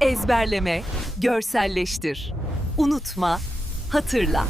Ezberleme, görselleştir. Unutma, hatırla.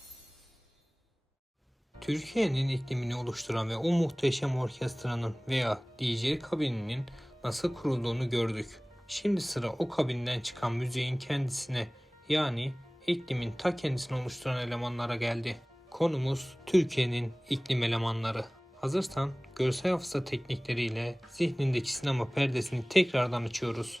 Türkiye'nin iklimini oluşturan ve o muhteşem orkestranın veya DJ kabininin nasıl kurulduğunu gördük. Şimdi sıra o kabinden çıkan müziğin kendisine yani iklimin ta kendisini oluşturan elemanlara geldi. Konumuz Türkiye'nin iklim elemanları. Hazırsan görsel hafıza teknikleriyle zihnindeki sinema perdesini tekrardan açıyoruz.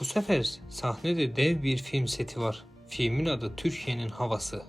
Bu sefer sahnede dev bir film seti var. Filmin adı Türkiye'nin Havası.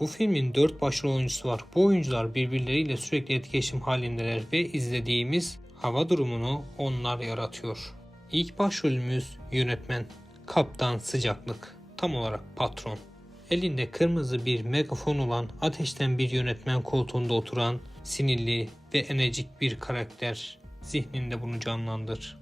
Bu filmin 4 başrol oyuncusu var. Bu oyuncular birbirleriyle sürekli etkileşim halindeler ve izlediğimiz hava durumunu onlar yaratıyor. İlk başrolümüz yönetmen, kaptan sıcaklık, tam olarak patron. Elinde kırmızı bir megafon olan ateşten bir yönetmen koltuğunda oturan sinirli ve enerjik bir karakter. Zihninde bunu canlandır.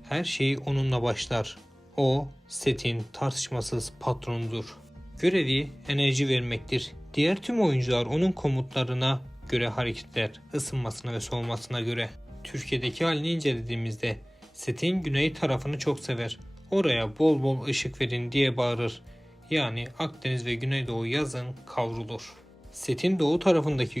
Her şey onunla başlar. O setin tartışmasız patronudur. Görevi enerji vermektir. Diğer tüm oyuncular onun komutlarına göre hareketler, ısınmasına ve soğumasına göre. Türkiye'deki halini incelediğimizde setin güney tarafını çok sever. Oraya bol bol ışık verin diye bağırır. Yani Akdeniz ve Güneydoğu yazın kavrulur. Setin doğu tarafındaki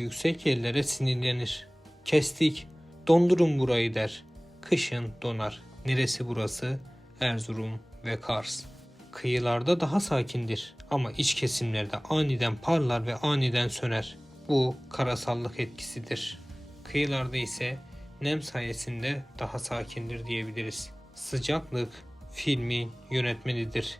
yüksek yerlere sinirlenir. Kestik, dondurun burayı der. Kışın donar. Neresi burası? Erzurum ve Kars. Kıyılarda daha sakindir ama iç kesimlerde aniden parlar ve aniden söner. Bu karasallık etkisidir. Kıyılarda ise nem sayesinde daha sakindir diyebiliriz. Sıcaklık filmin yönetmenidir.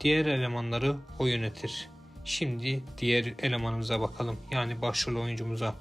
Diğer elemanları o yönetir. Şimdi diğer elemanımıza bakalım. Yani başrol oyuncumuza.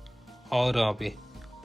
Ağır abi,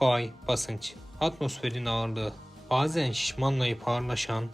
bay, basınç, atmosferin ağırlığı, bazen şişmanlayıp ağırlaşan,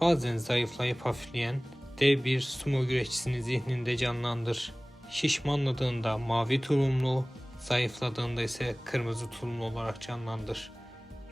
bazen zayıflayıp hafifleyen dev bir sumo güreşçisini zihninde canlandır. Şişmanladığında mavi tulumlu, zayıfladığında ise kırmızı tulumlu olarak canlandır.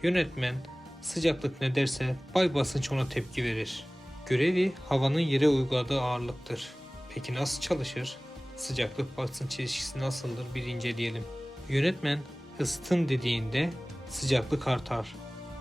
Yönetmen sıcaklık ne derse bay basınç ona tepki verir. Görevi havanın yere uyguladığı ağırlıktır. Peki nasıl çalışır? Sıcaklık basınç ilişkisi nasıldır bir inceleyelim. Yönetmen ısıtın dediğinde sıcaklık artar.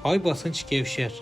Bay basınç gevşer,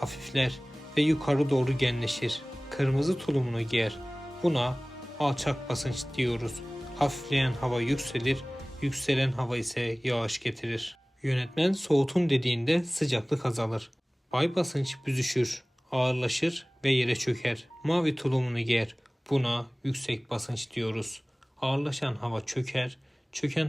hafifler ve yukarı doğru genleşir. Kırmızı tulumunu giyer. Buna alçak basınç diyoruz. Hafifleyen hava yükselir, yükselen hava ise yağış getirir. Yönetmen soğutun dediğinde sıcaklık azalır. Bay basınç büzüşür, ağırlaşır ve yere çöker. Mavi tulumunu giyer. Buna yüksek basınç diyoruz. Ağırlaşan hava çöker, çöken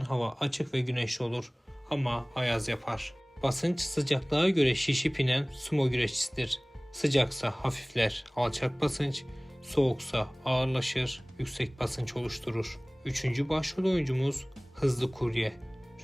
hava açık ve güneşli olur ama ayaz yapar. Basınç sıcaklığa göre şişip inen sumo güreşçisidir. Sıcaksa hafifler, alçak basınç, soğuksa ağırlaşır, yüksek basınç oluşturur. Üçüncü başrol oyuncumuz hızlı kurye,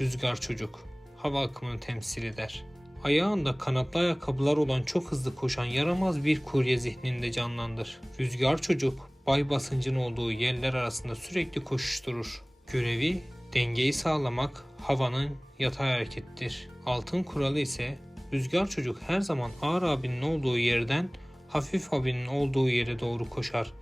rüzgar çocuk, hava akımını temsil eder. Ayağında kanatlı ayakkabılar olan çok hızlı koşan yaramaz bir kurye zihninde canlandır. Rüzgar çocuk, bay basıncın olduğu yerler arasında sürekli koşuşturur. Görevi dengeyi sağlamak, havanın yatay harekettir. Altın kuralı ise rüzgar çocuk her zaman ağır abinin olduğu yerden hafif abinin olduğu yere doğru koşar.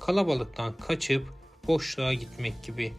Kalabalıktan kaçıp boşluğa gitmek gibi.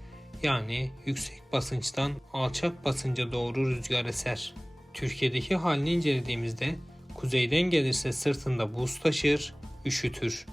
Yani yüksek basınçtan alçak basınca doğru rüzgar eser. Türkiye'deki halini incelediğimizde kuzeyden gelirse sırtında buz taşır, üşütür.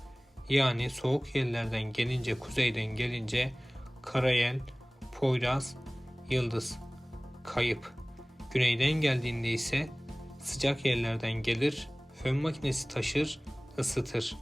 Yani soğuk yerlerden gelince kuzeyden gelince Karayel, Poyraz, Yıldız, Kayıp. Güneyden geldiğinde ise sıcak yerlerden gelir, fön makinesi taşır, ısıtır.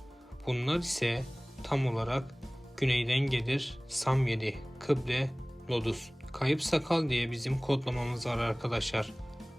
Bunlar ise tam olarak güneyden gelir, Samyeli, Kıble, Lodus. Kayıp sakal diye bizim kodlamamız var arkadaşlar.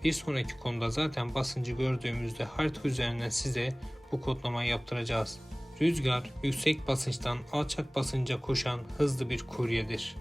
Bir sonraki konuda zaten basıncı gördüğümüzde harita üzerinden size bu kodlamayı yaptıracağız. Rüzgar yüksek basınçtan alçak basınca koşan hızlı bir kuryedir.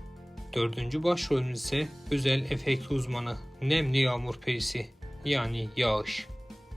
Dördüncü başrolümüz ise özel efekt uzmanı nemli yağmur perisi yani yağış.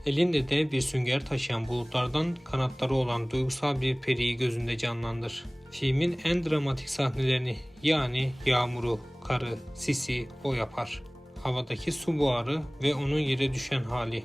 Elinde de bir sünger taşıyan bulutlardan kanatları olan duygusal bir periyi gözünde canlandır. Filmin en dramatik sahnelerini yani yağmuru, karı, sisi o yapar. Havadaki su buharı ve onun yere düşen hali.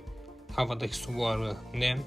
Havadaki su buharı nem,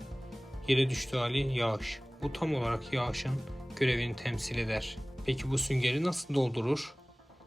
yere düştüğü hali yağış. Bu tam olarak yağışın görevini temsil eder. Peki bu süngeri nasıl doldurur?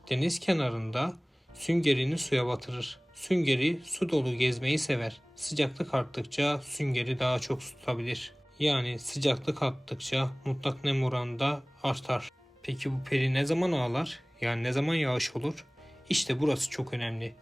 Deniz kenarında süngerini suya batırır. Süngeri su dolu gezmeyi sever. Sıcaklık arttıkça süngeri daha çok su tutabilir. Yani sıcaklık arttıkça mutlak nem oranı da artar. Peki bu peri ne zaman ağlar? Yani ne zaman yağış olur? İşte burası çok önemli.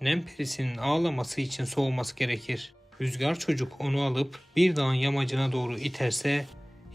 Nem perisinin ağlaması için soğuması gerekir. Rüzgar çocuk onu alıp bir dağın yamacına doğru iterse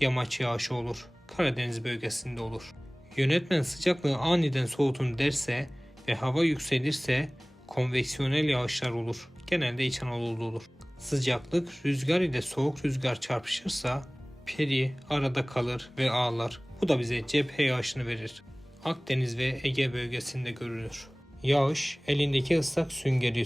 yamaç yağışı olur. Karadeniz bölgesinde olur. Yönetmen sıcaklığı aniden soğutun derse ve hava yükselirse konveksiyonel yağışlar olur. Genelde İç Anadolu'da olur. Sıcaklık rüzgar ile soğuk rüzgar çarpışırsa peri arada kalır ve ağlar. Bu da bize cephe yağışını verir. Akdeniz ve Ege bölgesinde görülür. Yağış elindeki ıslak süngeri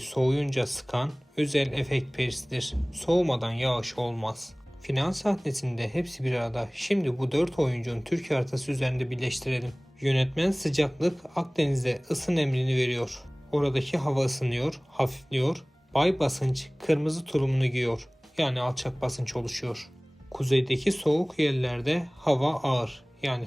soğuyunca sıkan özel efekt perisidir. Soğumadan yağış olmaz. Final sahnesinde hepsi bir arada. Şimdi bu dört oyuncunun Türkiye haritası üzerinde birleştirelim. Yönetmen sıcaklık Akdeniz'de ısın emrini veriyor. Oradaki hava ısınıyor, hafifliyor. Bay basınç kırmızı tulumunu giyiyor. Yani alçak basınç oluşuyor. Kuzeydeki soğuk yerlerde hava ağır. Yani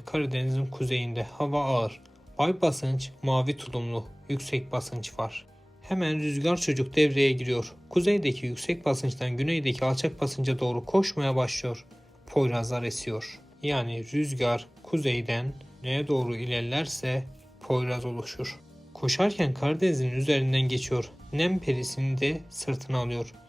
Karadeniz'in kuzeyinde hava ağır. Bay basınç mavi tulumlu, yüksek basınç var. Hemen rüzgar çocuk devreye giriyor. Kuzeydeki yüksek basınçtan güneydeki alçak basınca doğru koşmaya başlıyor. Poyrazlar esiyor. Yani rüzgar kuzeyden güneye doğru ilerlerse Poyraz oluşur. Koşarken Karadeniz'in üzerinden geçiyor. Nem perisini de sırtına alıyor.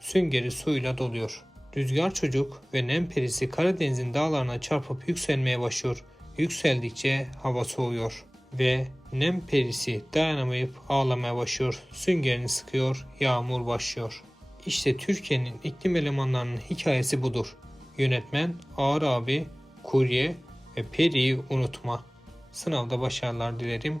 Süngeri suyla doluyor. Rüzgar çocuk ve nem perisi Karadeniz'in dağlarına çarpıp yükselmeye başlıyor. Yükseldikçe hava soğuyor ve nem perisi dayanamayıp ağlamaya başlıyor. Süngerini sıkıyor, yağmur başlıyor. İşte Türkiye'nin iklim elemanlarının hikayesi budur. Yönetmen Ağır abi, Kurye ve Peri'yi unutma. Sınavda başarılar dilerim.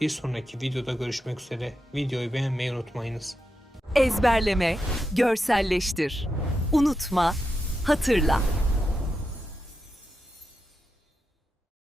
Bir sonraki videoda görüşmek üzere. Videoyu beğenmeyi unutmayınız. Ezberleme, görselleştir. Unutma, hatırla.